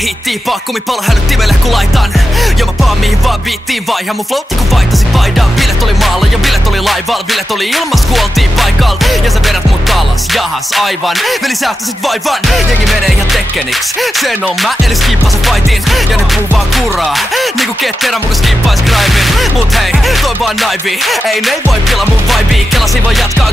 viittii Pakkumi palhälyttimelle kun laitan. Ja mä paan mihin vaan viittiin Vaihan mun flow kun vaihtasin paidan Bilet oli maalla ja bilet oli laival Bilet oli ilmas kun oltiin paikalla. Ja sä vedät mut alas, jahas aivan. Veli säästäsit vaivan Jengi menee ihan tekkeniks Sen on mä eli skippasin fightin. Ja ne puu vaan kuraa Niinku ketterä muka skippais grimin Mut hei, toi vaan naivi Ei ne voi pila mun vibe Kelasin vaan jatkaa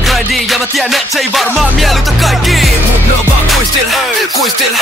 grindiin Ja mä tiedän et se ei varmaan miellytä kaikki Mut ne on vaan kuistil, kuistil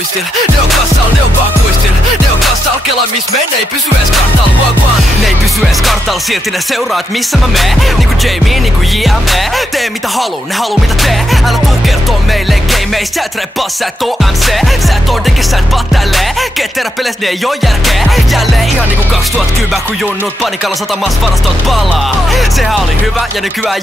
kuistil Ne on kassal, ne on vaan kuistil Ne on kassal, kela miss men ei pysy ees kartal one Ne ei pysy ees kartal, silti ne seuraa, et missä mä meen. Niinku Jamie, niinku JME Tee mitä haluu, ne haluu mitä tee. Älä tuu kertoo meille gameista. Sä et reppaa, sä et oo MC Sä et oo deke, sä et tälleen. Ketterä peles, ne ei oo järkeä. Jälleen ihan niinku 2010 kun junnut panikalla satamas varastot palaa. Sehän oli hyvä ja nykyään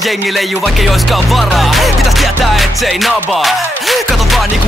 jengi leijuu vaikka ei oiskaan varaa. Pitäis tietää et se ei nabaa. Kato vaan niinku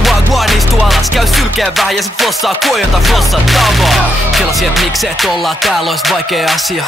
Alas Käy sylkeä vähän ja sit flossaa kuojota flossaa tavaa Kelasin et miksei et ollaan täällä ois vaikea asia.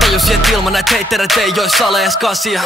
Tajusin et ilman näitä heittereitä ei ois salees kasia.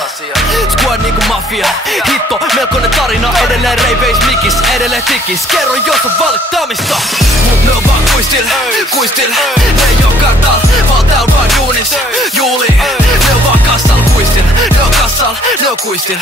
Squad niinku mafia Hitto, melkoinen tarina. Edelleen reiveis mikis, edelleen tikis. Kerro jos on valittamista. Mut ne on vaan kuistil, kuistil. Ne ei oo kartal, vaan tääl vaan duunis. Juuli, ne on vaan kassal kuistil. Ne on kassal, ne on kuistil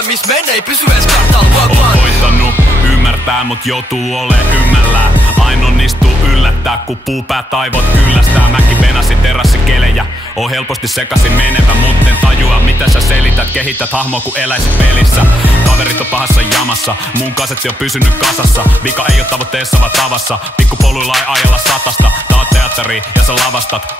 kassal, kela miss men ei pysy ees kartal On ymmärtää, mut joutuu ole ymmällä Aina onnistuu yllättää, kun puupää taivot kyllästää. Mäkin penasin terassikelejä, on helposti sekasin menevä Mutten tajua, mitä sä selität, kehität hahmoa, kun eläisit pelissä. Kaverit on pahassa jamassa, mun kasetti on pysynyt kasassa. Vika ei oo tavoitteessa vaan tavassa, pikkupoluilla ei ajella satasta. Tää on teatteri ja sä lavastat,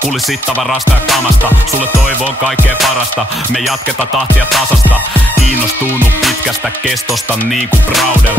kuuli sittava rasta ja kamasta. Sulle toivoon kaikkea parasta, me jatketaan tahtia tasasta. Kiinnostunut pitkästä kestosta niin kuin Braudel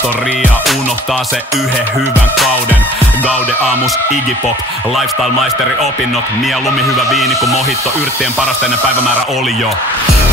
Historia unohtaa se yhden hyvän kauden. Gaude aamus, Iggy Pop, lifestyle maisteri opinnot. Mieluummin hyvä viini kuin mohitto, yrttien parasta ennen päivämäärä oli jo.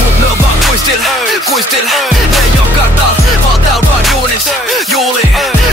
Mut ne on vaan kuistil, kuistil. Ne ei oo kartal, vaan tääl vaan duunis Juuli,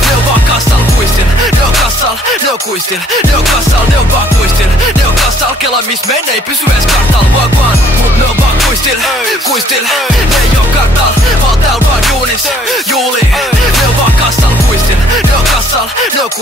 ne on vaan kassal kuistil. Ne on kassal, ne on kuistil. Ne on kassal, ne on vaan kuistil. Ne on kassal, kela miss men ei pysy ees kartal Walk one, mut ne on vaan kuistil, kuistil. Ne ei oo kartal, vaan tääl vaan duunis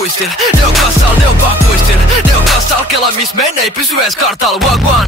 kuistil Ne on kassal, ne on vaan kuistil Ne on kassal, kela miss men ei pysy ees kartal one